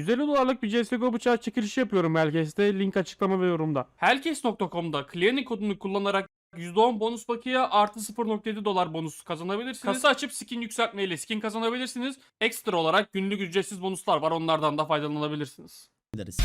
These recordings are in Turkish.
150 dolarlık bir CSGO bıçağı çekilişi yapıyorum Helkes'te. Link açıklama ve yorumda. Helkes.com'da Clearing kodunu kullanarak %10 bonus paketi artı 0.7 dolar bonus kazanabilirsiniz. Kasa açıp skin yükseltmeyle skin kazanabilirsiniz. Ekstra olarak günlük ücretsiz bonuslar var. Onlardan da faydalanabilirsiniz. ederiz.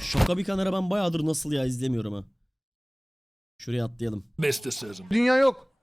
Şoka bir kanara ben bayağıdır nasıl ya izlemiyorum ha. Şuraya atlayalım. Dünya yok.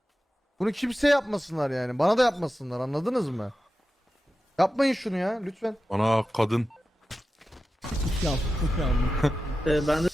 Bunu kimse yapmasınlar yani. Bana da yapmasınlar anladınız mı? Yapmayın şunu ya lütfen. Bana kadın Ya ya. ben de...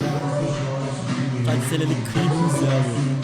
Kaç senelik klibimiz ya bu.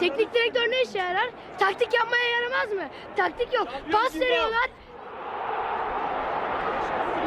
Teknik direktör ne işe yarar? Taktik yapmaya yaramaz mı? Taktik yok. Pas veriyorlar.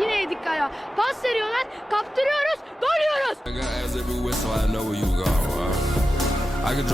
Yine yedik galiba. Pas veriyorlar. Kaptırıyoruz. Gol yiyoruz. I got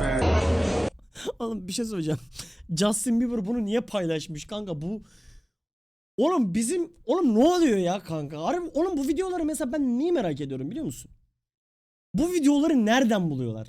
bırak. Oğlum bir şey söyleyeceğim. Justin Bieber bunu niye paylaşmış kanka bu Oğlum bizim oğlum ne oluyor ya kanka? Harbi, oğlum bu videoları mesela ben niye merak ediyorum biliyor musun? Bu videoları nereden buluyorlar?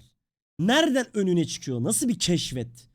Nereden önüne çıkıyor? Nasıl bir keşfet?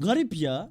Garip ya.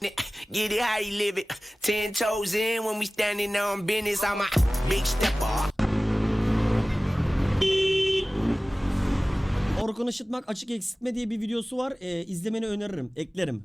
Get it how you live it. Ten toes in when we standing on business. I'm a big stepper. Orkun Işıtmak açık eksiltme diye bir videosu var. Ee, izlemeni öneririm. Eklerim.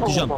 Bakacağım.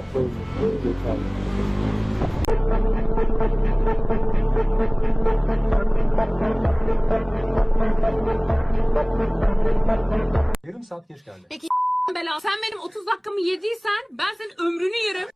Bela. Sen benim 30 dakikamı yediysen ben senin ömrünü yerim.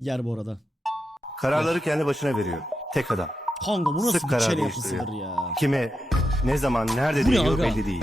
Yer bu arada. Kararları kendi başına veriyor. Tek adam. Kanka bu nasıl Sık bir karar çene değiştiriyor. yapısıdır ya. Kime, ne zaman, nerede Bu ne değiyor aga? belli değil.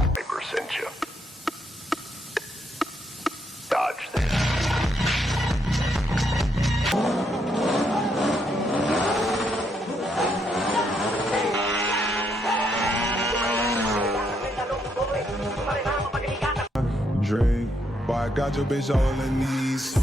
I got your bitch all on her knees.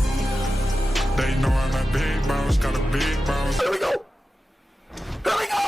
They know I'm a big bounce, got a big bounce. Here we go. Here we go.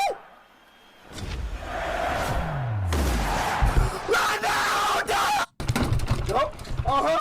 Uh-huh.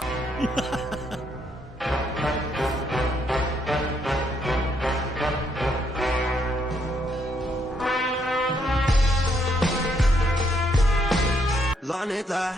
Lanetler.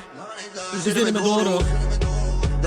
Üzerime doğru.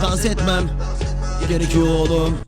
Dans etmem gerekiyor oğlum.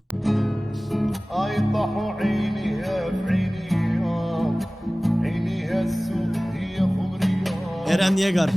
Eren Yegar.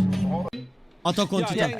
Atakon Titan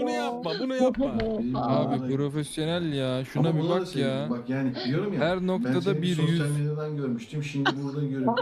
Bunu yapma bunu yapma. Abi profesyonel ya. Şuna Ama bir bak ya. Bak yani diyorum ya Her noktada bir yüz. görmüştüm. Şimdi burada görüyorum.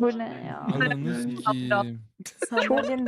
Bu ne ya? Ananı sikiyim sikeyim. Sandalyenin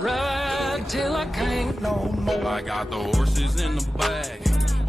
Ride till I can't no more. I got the horses in the back.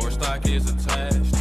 Horse stock is attached.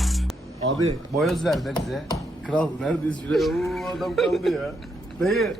Abi boyoz ver de bize. Kral neredeyiz şuraya? Oo adam kaldı ya. Dayı.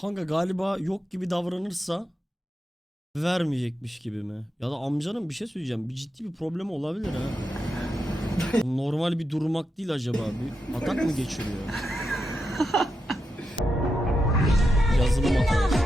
Kanka galiba yok gibi davranırsa vermeyecekmiş gibi mi? Ya da amcanın bir şey söyleyeceğim. Bir ciddi bir problemi olabilir ha. Normal bir durmak değil acaba. Bir atak mı geçiriyor? Yazılım hatası.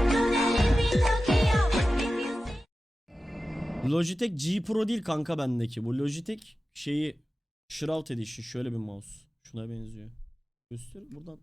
Logitech G Pro değil kanka bendeki. Bu Logitech şeyi Shroud Edition şöyle bir mouse. Şuna benziyor. Göster buradan.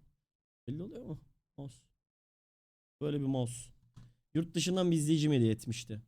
Belli oluyor mu? Mouse. Böyle bir mouse. Yurt dışından bir izleyicim hediye etmişti.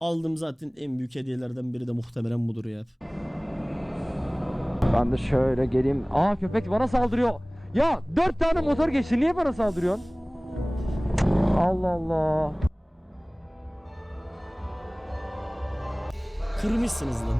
Aldım zaten en büyük hediyelerden biri de muhtemelen budur ya. Ben de şöyle geleyim. Aa köpek bana saldırıyor. Ya dört tane motor geçti. Niye bana saldırıyorsun? Allah Allah. Kırmışsınız lan.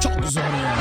Çok zor ya.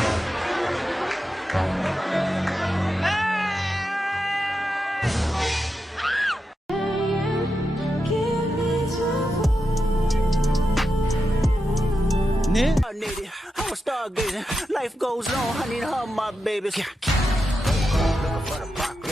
Life goes on, I need her, my babies. Yeah. Looking for the pop,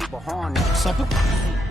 keep a horn up.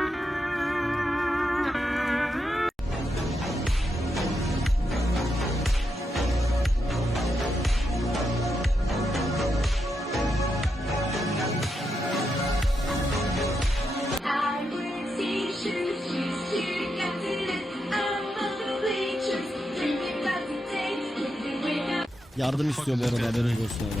Yardım istiyor bu arada haberiniz olsun abi.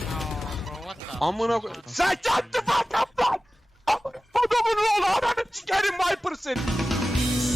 Amına koy. Sen kendin bak lan. Adamın oğlu ananı sikerim Viper seni.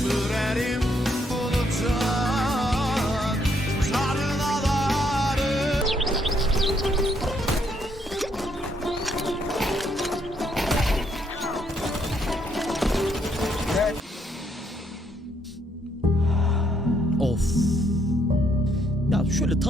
Sürerim buluttan sarınaları.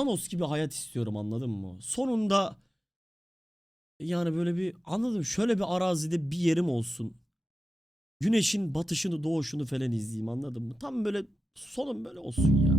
Thanos gibi hayat istiyorum anladın mı? Sonunda yani böyle bir anladım şöyle bir arazide bir yerim olsun. Güneşin batışını doğuşunu falan izleyeyim anladın mı? Tam böyle sonum böyle olsun ya.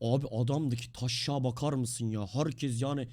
Abi adamdaki taşşağa bakar mısın ya? Herkes yani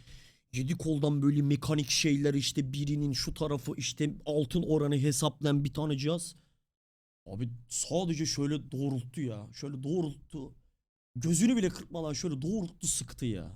yedi koldan böyle mekanik şeyler işte birinin şu tarafı işte altın oranı hesaplayan bir tane cihaz. Abi sadece şöyle doğrulttu ya. Şöyle doğrulttu. Gözünü bile kırpmadan şöyle doğrulttu sıktı ya.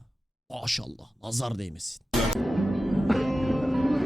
Maşallah nazar değmesin.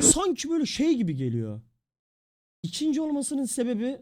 Sanki böyle şey gibi geliyor. İkinci olmasının sebebi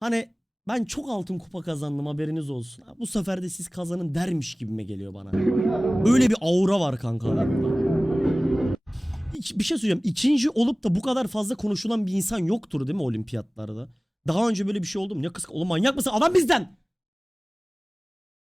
hani ben çok altın kupa kazandım haberiniz olsun. Bu sefer de siz kazanın dermiş gibime geliyor bana. Öyle bir aura var kanka Bir şey söyleyeceğim. İkinci olup da bu kadar fazla konuşulan bir insan yoktur değil mi olimpiyatlarda? Daha önce böyle bir şey oldu mu? Ne kısk... Oğlum manyak mısın? Adam bizden!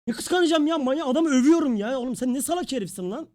Ne kıskanacağım ya manyak? Adamı övüyorum ya. Oğlum sen ne salak herifsin lan?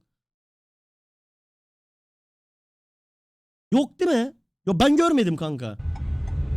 Yok değil mi? Yok ben görmedim kanka.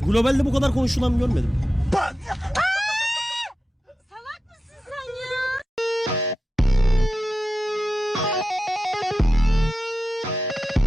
Globalde bu kadar konuşulan görmedim.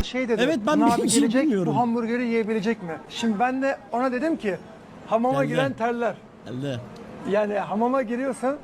şey dedi. Evet, ben "Tuna bir abi şey gelecek bilmiyorum." bu hamburgeri yiyebilecek mi? Şimdi ben de ona dedim ki hamama Geldi. giren terler. Elde. Yani hamama giriyorsun,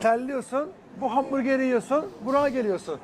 terliyorsun, bu hamburgeri yiyorsun, buraya geliyorsun.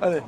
Hani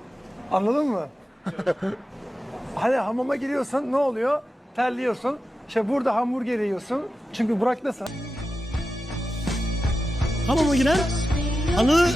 anladın mı? hani hamama giriyorsun ne oluyor? Terliyorsun. İşte burada hamburger yiyorsun. Çünkü Burak'tasın. Hamama giren anı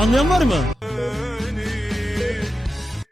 anlayan var mı?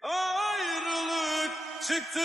Ayrılık çıktı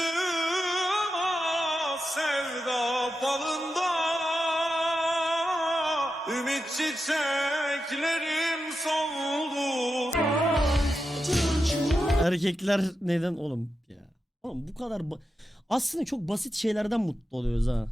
çiçeklerim soldu Erkekler neden oğlum ya? Oğlum bu kadar ba- aslında çok basit şeylerden mutlu oluyoruz ha.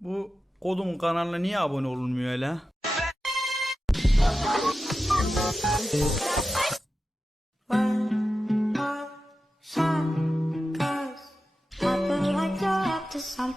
Bu kodumun kanalına niye abone olunmuyor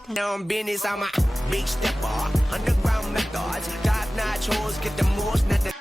öyle? On business, I'm a big stepper. Underground methods, top notch hoes get the most, not the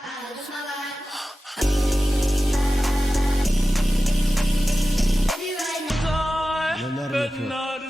Neler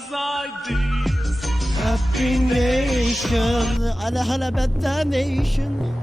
yapıyor? Happy Nation, ala hala betta nation.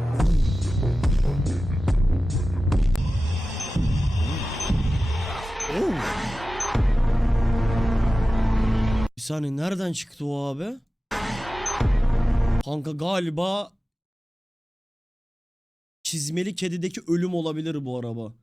Saniye nereden çıktı o abi? Kanka galiba çizmeli kedideki ölüm olabilir bu araba.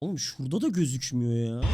Oğlum şurada da gözükmüyor ya.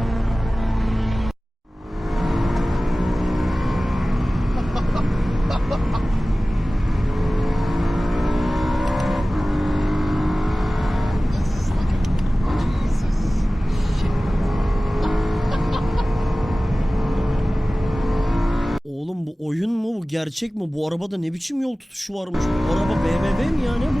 Oyun mu bu gerçek mi? Bu arabada ne biçim yol tutuşu varmış? Bu araba BMW mi ya bu?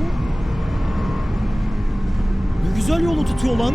Ne güzel yolu tutuyor lan.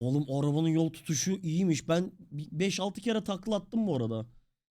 Oğlum arabanın yol tutuşu iyiymiş. Ben 5-6 kere takla attım bu arada.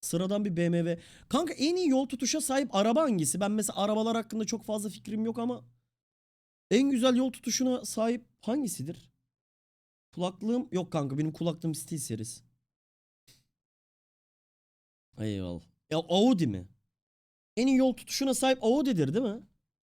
Sıradan bir BMW. Kanka en iyi yol tutuşa sahip araba hangisi? Ben mesela arabalar hakkında çok fazla fikrim yok ama en güzel yol tutuşuna sahip hangisidir? Kulaklığım yok kanka benim kulaklığım SteelSeries. Eyvallah. Ya Audi mi? En iyi yol tutuşuna sahip Audi'dir değil mi?